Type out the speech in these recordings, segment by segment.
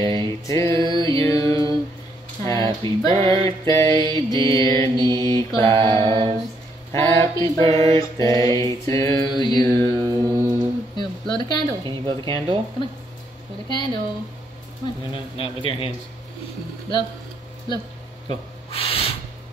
birthday to you. Happy birthday, dear Niklaus. Happy birthday to you. Blow the candle. Can you blow the candle? Come on. Blow the candle. Come on. No, no, not with your hands. Blow. Blow. Go.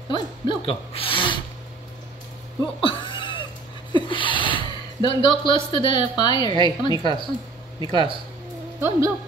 Come on, blow. Go. Don't go close to the fire. Hey, Come on. Niklaus. Niklaus. Go and blow.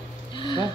Go.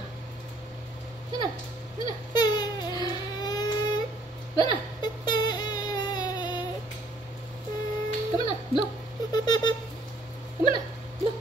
Yan na. Yan na. Blow na. Come on. Blow. Come on. Blow.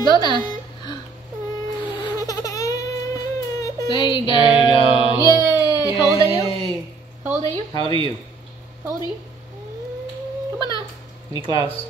blow na. There you go. There you go. Yay. How old are you? How old are you? How old are you? How old are you? Come on na. Niklaus.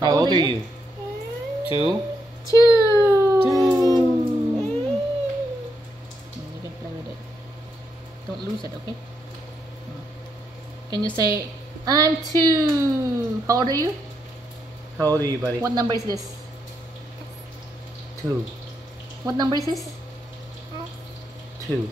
How, old, are you? Two? Two. You can play with it. Don't lose it, okay? Can you say, I'm two? How old are you? How old are you, buddy? What number is this? Two. What number is this? Two.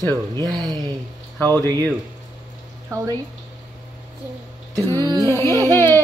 Two. Yay. How old are you? How old are you? Two. Yay!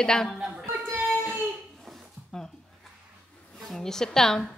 Sit down. You sit down.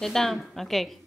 Sit down. Okay.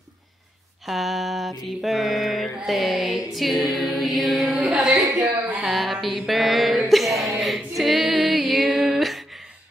Happy birthday to you. Happy birthday to you.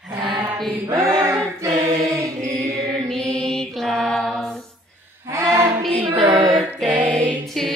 Happy birthday, dear Niklaus. Happy birthday to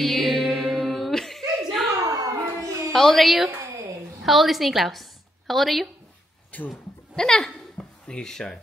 you. Good job. How old are you? How old is Niklaus? How old are you? Two. Nana. He's shy.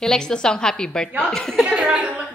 He likes the song Happy Birthday. Y'all get together.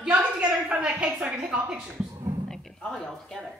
Y'all get together in front of that cake so I can take all pictures. okay. All y'all together.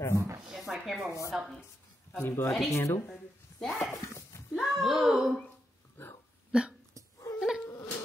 Oh. Yes, my camera will help me. Can you blow out the ready? candle? Set. Blow. Lana.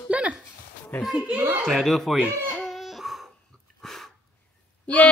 Lana. Hey. Okay, I'll do it for you. Yay!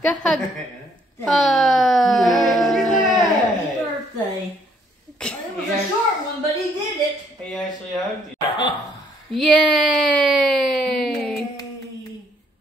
Go hug. Hug. birthday. It was a short one, but he did it. He actually hugged you. Yay!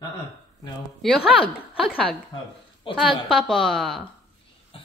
Uh-uh. No. You hug. Hug, hug. Hug. Hug Papa.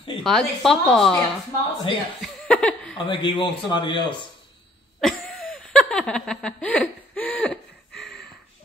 Hug Say small Papa. steps, small steps. I think he wants somebody else.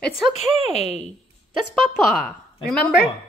it's okay. That's Papa. That's Remember? Papa.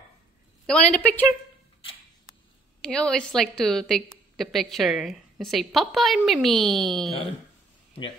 The one in the picture? You always like to take the picture and say Papa and Mimi. Yeah.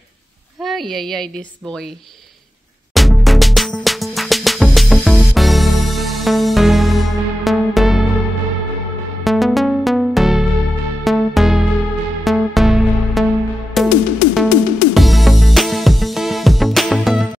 Ay, ay, ay, this boy.